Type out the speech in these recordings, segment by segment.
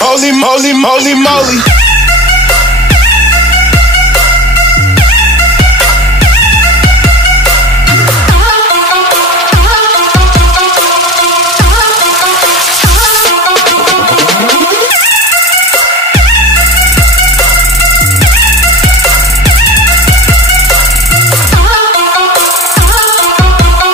Holy moly, moly, moly.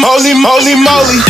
Moly, moly, moly.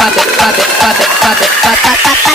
Pate, pate, pate, pate, pate. Holy moly, moly, moly. Pate,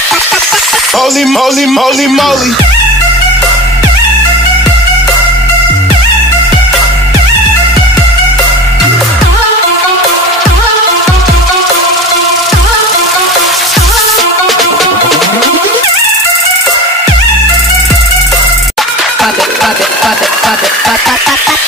pate, pate, pate, pate.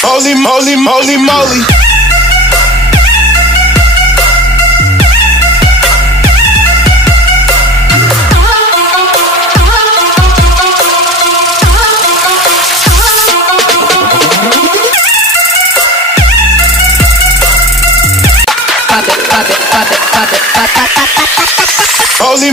Holy moly, moly, moly.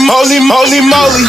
Moly, moly, moly.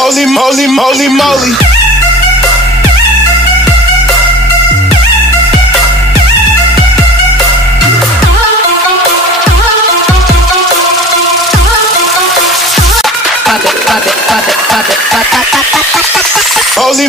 Holy moly, moly, moly.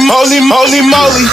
Moly, moly, moly.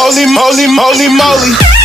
Holy moly, moly, moly.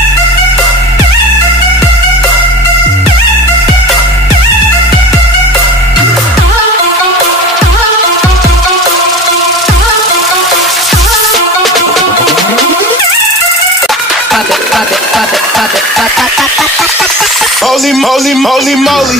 Holy moly, moly, moly.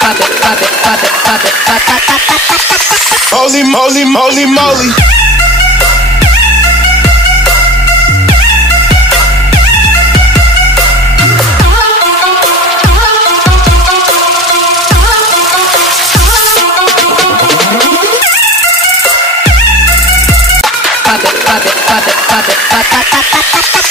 Pate, pate, pate, pate, pate. Holy moly, moly, moly.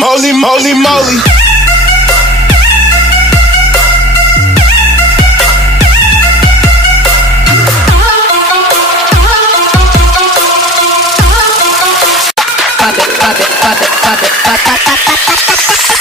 Moly, moly, moly. Pate, pate, pate, pate, pate.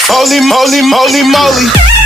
Holy moly, moly, moly. Pate,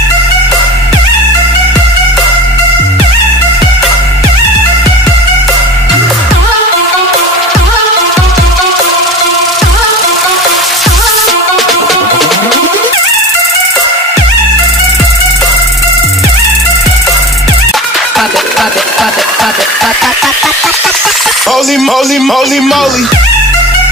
moly, moly, moly.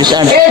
Just end it.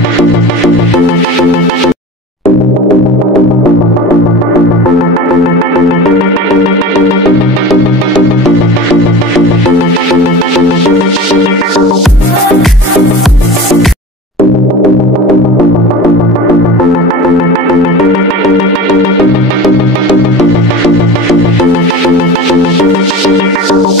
Remember,